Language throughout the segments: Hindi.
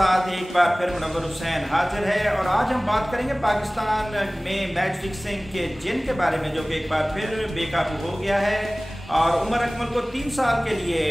साथ एक बार फिर मुनवर हुसैन हाजिर है और आज हम बात करेंगे पाकिस्तान में मैच फिक्सिंग के जिन के बारे में, जो कि एक बार फिर बेकाबू हो गया है। और उमर अकमल को तीन साल के लिए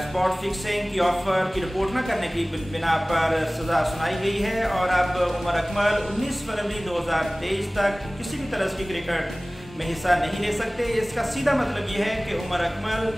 स्पॉट फिक्सिंग की ऑफ़र की रिपोर्ट न करने की बिना पर सज़ा सुनाई गई है। और अब उमर अकमल 19 फरवरी 2023 तक किसी भी तरह की क्रिकेट में हिस्सा नहीं ले सकते। इसका सीधा मतलब ये है कि उमर अकमल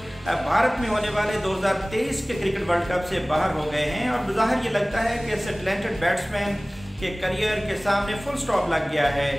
भारत में होने वाले 2023 के क्रिकेट वर्ल्ड कप से बाहर हो गए हैं और बाहर ये लगता है कि ऐसे टैलेंटेड बैट्समैन के करियर के सामने फुल स्टॉप लग गया है।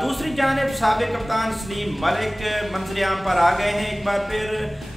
दूसरी जानब सबक कप्तान सलीम मलिक, मंजरियाम पर आ गए हैं एक बार फिर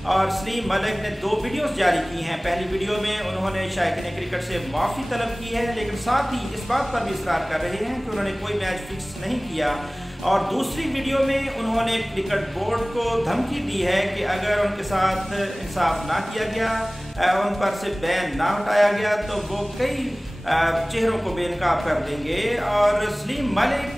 और सलीम मलिक ने दो वीडियोस जारी की हैं। पहली वीडियो में उन्होंने शायक ने क्रिकेट से माफ़ी तलब की है, लेकिन साथ ही इस बात पर भी इसरार कर रहे हैं कि उन्होंने कोई मैच फिक्स नहीं किया। और दूसरी वीडियो में उन्होंने क्रिकेट बोर्ड को धमकी दी है कि अगर उनके साथ इंसाफ ना किया गया उन पर से बैन ना हटाया गया तो वो कई चेहरों को बेनकाब कर देंगे। और सलीम मलिक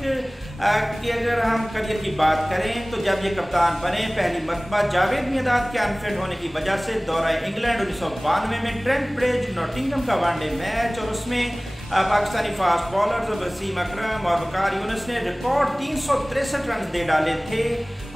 कि अगर हम करियर की बात करें तो जब ये कप्तान बने, पहली मरतबा जावेद मियादाद के अनफिट होने की वजह से दौरा इंग्लैंड उन्नीस सौ बानवे में ट्रेंट ब्रिज, नोटिंगम का वनडे मैच, और उसमें पाकिस्तानी फास्ट बॉलर्स वसीम अकरम और वकार यूनस ने रिकॉर्ड तीन सौ रन दे डाले थे।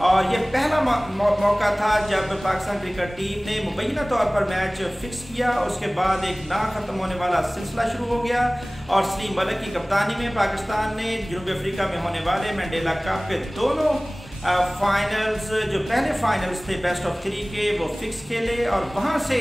और ये पहला मौका था जब पाकिस्तान क्रिकेट टीम ने मुबैना तौर पर मैच फिक्स किया। उसके बाद एक ना ख़त्म होने वाला सिलसिला शुरू हो गया और सलीम मलिक की कप्तानी में पाकिस्तान ने जनूबी अफ्रीका में होने वाले मैंडेला कप के दोनों फाइनल्स जो पहले फाइनल्स थे बेस्ट ऑफ़ थ्री के, वो फिक्स खेले और वहाँ से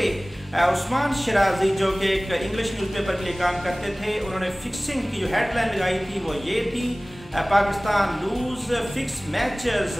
उस्मान शराजी, जो कि एक इंग्लिश न्यूज़पेपर के लिए काम करते थे, उन्होंने फिक्सिंग की जो हेडलाइन लगाई थी, वो ये थी पाकिस्तान लूज फिक्स मैचेस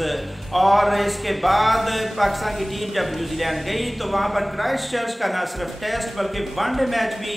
और इसके बाद पाकिस्तान की टीम जब न्यूजीलैंड गई तो वहाँ पर क्राइस्ट चर्च का ना सिर्फ़ टेस्ट बल्कि वनडे मैच भी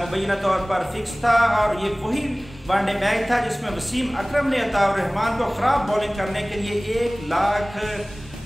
मुबैना तौर पर फिक्स था और ये वही वनडे मैच था जिसमें वसीम अकरम ने रहमान को ख़राब बॉलिंग करने के लिए एक लाख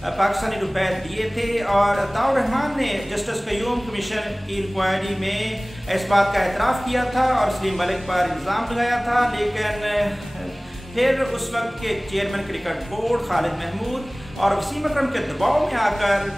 पाकिस्तानी रुपए दिए थे और अताउर रहमान ने जस्टिस क्यूम कमीशन की इंक्वायरी में इस बात का एतराफ़ किया था और सलीम मलिक पर इल्ज़ाम लगाया था, लेकिन फिर उस वक्त के chairman cricket board Khalid Mahmood और वसीम अक्रम के दबाव में आकर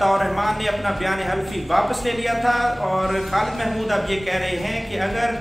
तौर रहमान ने अपना बयान हल्फी वापस ले लिया था और खालिद महमूद अब ये कह रहे हैं कि अगर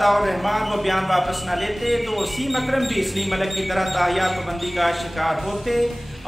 तौर रहमान वो बयान वापस ना लेते तो वसीम अक्रम भी इसलीम मलक की तरह ताहिया पाबंदी का शिकार होते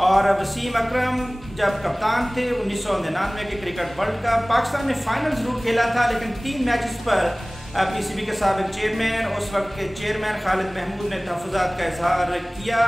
और वसीम अक्रम जब कप्तान थे, उन्नीस सौ निन्यानवे के क्रिकेट वर्ल्ड कप पाकिस्तान ने फाइनल ज़रूर खेला था, लेकिन तीन मैचेस पर पीसीबी के सबक चेयरमैन उस वक्त के चेयरमैन खालिद महमूद ने तहफात का इजहार किया।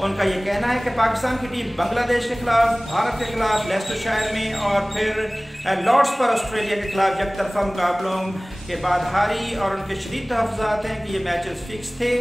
उनका यह कहना है कि पाकिस्तान की टीम बांग्लादेश के खिलाफ, भारत के खिलाफ, लेस्टर शायर में और फिर लॉर्ड्स पर ऑस्ट्रेलिया के खिलाफ एक तरफा मुकाबलों के बाद हारी और उनके शदीद तहफात हैं कि ये मैचेस फिक्स थे।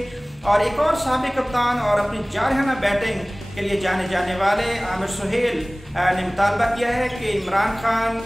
और एक और सबक कप्तान और अपनी जारहाना बैटिंग के लिए जाने जाने वाले आमिर सुहेल ने मुतालबा किया है कि इमरान खान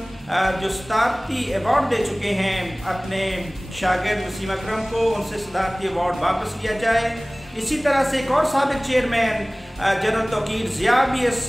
जो सदारती अवार्ड दे चुके हैं, अपने शागिर्द वसीम अक्रम को उनसे सदारती अवार्ड वापस लिया जाए। इसी तरह से एक और सबक चेयरमैन जनरल तोकीर ज़िया भी इस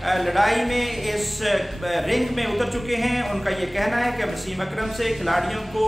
लड़ाई में इस रिंग में उतर चुके हैं। उनका ये कहना है कि वसीम अक्रम से खिलाड़ियों को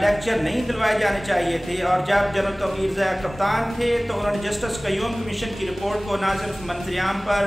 लेक्चर नहीं दिलवाए जाने चाहिए थे। और जब जनरल तोकीर कप्तान थे तो उन्होंने जस्टिस कयूम कमीशन की रिपोर्ट को ना सिर्फ़ मंत्रियाम पर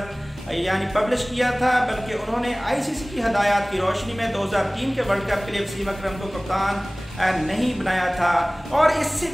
यानी पब्लिश किया था, बल्कि उन्होंने आईसीसी की हदायत की रोशनी में 2003 के वर्ल्ड कप के लिए वसीम अक्रम को कप्तान नहीं बनाया था। और इससे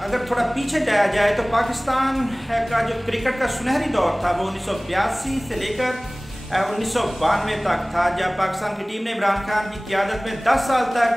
अगर थोड़ा पीछे जाया जाए तो पाकिस्तान का जो क्रिकेट का सुनहरी दौर था, वो उन्नीस सौ बयासी से लेकर उन्नीस सौ बानवे तक था, जब पाकिस्तान की टीम ने इमरान खान की क्यादत में 10 साल तक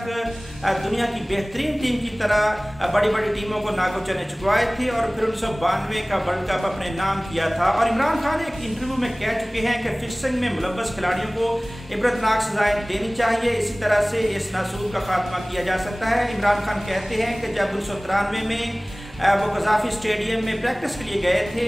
दुनिया की बेहतरीन टीम की तरह बड़ी बड़ी टीमों को नाको चने चुकवाए थे और फिर उन्नीस का वर्ल्ड कप अपने नाम किया था। और इमरान खान एक इंटरव्यू में कह चुके हैं कि फिक्सिंग में मुलबस खिलाड़ियों को इबरतनाक सजाएँ देनी चाहिए। इसी तरह से इस नासूर का खात्मा किया जा सकता है। इमरान खान कहते हैं कि जब उन्नीस सौ तिरानवे में वो कजाफी स्टेडियम में प्रैक्टिस के लिए गए थे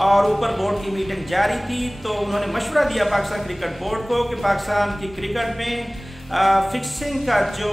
और ऊपर बोर्ड की मीटिंग जारी थी तो उन्होंने मशवरा दिया पाकिस्तान क्रिकेट बोर्ड को कि पाकिस्तान की क्रिकेट में फिक्सिंग का जो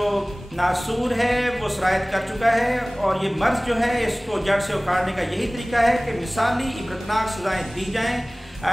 नासूर है, वो शरायत कर चुका है और ये मर्ज जो है, इसको जड़ से उखाड़ने का यही तरीका है कि मिसाली इबरतनाक सजाएँ दी जाएँ।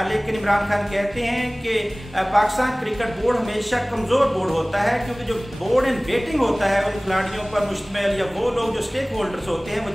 लेकिन इमरान खान कहते हैं कि पाकिस्तान क्रिकेट बोर्ड हमेशा कमज़ोर बोर्ड होता है, क्योंकि जो बोर्ड इन वेटिंग होता है उन खिलाड़ियों पर मुश्तमिल या वो लोग जो स्टेक होल्डर्स होते हैं, वो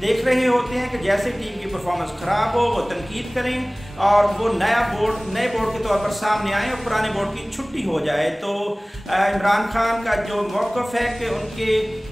देख रहे होते हैं कि जैसे टीम की परफॉर्मेंस ख़राब हो, वो तनकीद करें और वो नया बोर्ड नए बोर्ड के तौर पर सामने आए और पुराने बोर्ड की छुट्टी हो जाए। तो इमरान खान का जो मौक़ है कि उनके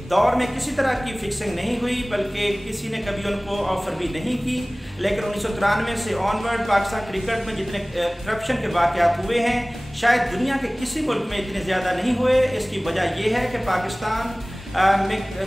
दौर में किसी तरह की फिक्सिंग नहीं हुई, बल्कि किसी ने कभी उनको ऑफ़र भी नहीं की। लेकिन उन्नीस से ऑनवर्ड पाकिस्तान क्रिकेट में जितने करप्शन के वाक़ात हुए हैं, शायद दुनिया के किसी मुल्क में इतने ज़्यादा नहीं हुए। इसकी वजह यह है कि पाकिस्तान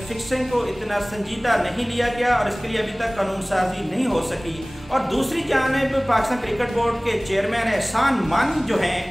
फिक्सिंग को इतना संजीदा नहीं लिया गया और इसके लिए अभी तक कानून साजी नहीं हो सकी। और दूसरी जानब, पाकिस्तान क्रिकेट बोर्ड के चेयरमैन एहसान मानी जो हैं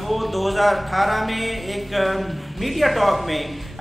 वो 2018 में एक मीडिया टॉक में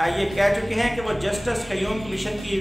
ये कह चुके हैं कि वो जस्टिस कयूम कमीशन की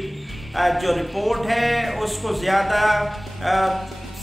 जो रिपोर्ट है, उसको ज़्यादा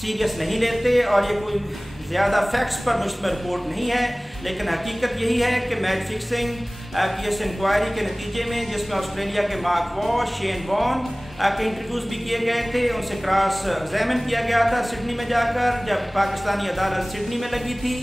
सीरियस नहीं लेते और ये कोई ज़्यादा फैक्ट्स पर मुश्तम रिपोर्ट नहीं है। लेकिन हकीकत यही है कि मैच फिक्सिंग की इस इंक्वायरी के नतीजे में, जिसमें ऑस्ट्रेलिया के मार्क वॉ शेन वॉन के इंटरव्यूज़ भी किए गए थे, उनसे क्रॉस एग्जामिन किया गया था सिडनी में जाकर, जब पाकिस्तानी अदालत सिडनी में लगी थी।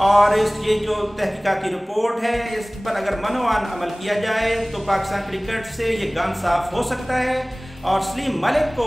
और इस, ये जो तहकीकती रिपोर्ट है, इस पर अगर मनोवान अमल किया जाए तो पाकिस्तान क्रिकेट से ये गन साफ़ हो सकता है। और सलीम मलिक को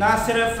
ना सिर्फ़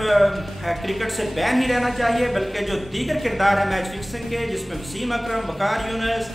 क्रिकेट से बैन ही रहना चाहिए, बल्कि जो दीगर किरदार है मैच फिक्सिंग के, जिसमें वसीम अक्रम वकार यूनस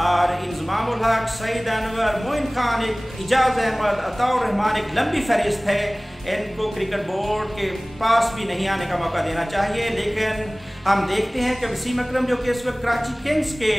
और इंजमाम हक, सईद अनवर, मोइन खान, एक इजाज़ अहमद, अताउर रहमान एक लंबी फहरिस्त है। इनको क्रिकेट बोर्ड के पास भी नहीं आने का मौका देना चाहिए, लेकिन हम देखते हैं कि वसीम अकरम जो कि इस वक्त कराची किंग्स के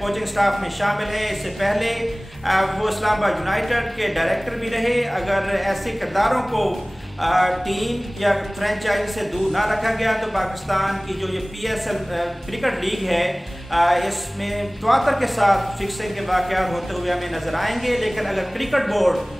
कोचिंग स्टाफ में शामिल है। इससे पहले वो इस्लामाबाद यूनाइटेड के डायरेक्टर भी रहे। अगर ऐसे किरदारों को टीम या फ्रेंचाइज से दूर ना रखा गया तो पाकिस्तान की जो ये पीएसएल क्रिकेट लीग है इसमें तवातर के साथ फिक्सिंग के वाक़ होते हुए हमें नज़र आएँगे, लेकिन अगर क्रिकेट बोर्ड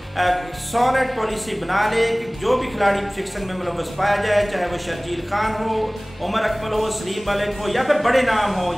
सॉलिड पॉलिसी बना ले कि जो भी खिलाड़ी फिक्सिंग में मुलवस पाया जाए, चाहे वो शर्जील खान हो, उमर अकमल हो, सलीम मलिक हो, या फिर बड़े नाम हो,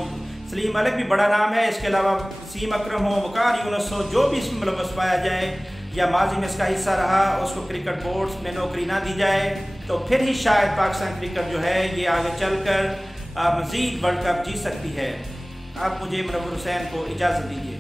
सलीम मलिक भी बड़ा नाम है, इसके अलावा सीम अक्रम हो, वकार यूनस हो, जो भी इसमें मुलवस पाया जाए या माजी में इसका हिस्सा रहा, उसको क्रिकेट बोर्ड्स में नौकरी ना दी जाए तो फिर ही शायद पाकिस्तान क्रिकेट जो है, ये आगे चल कर मज़ीद वर्ल्ड कप जीत सकती है। आप मुझे मनवर हुसैन को इजाज़त दीजिए।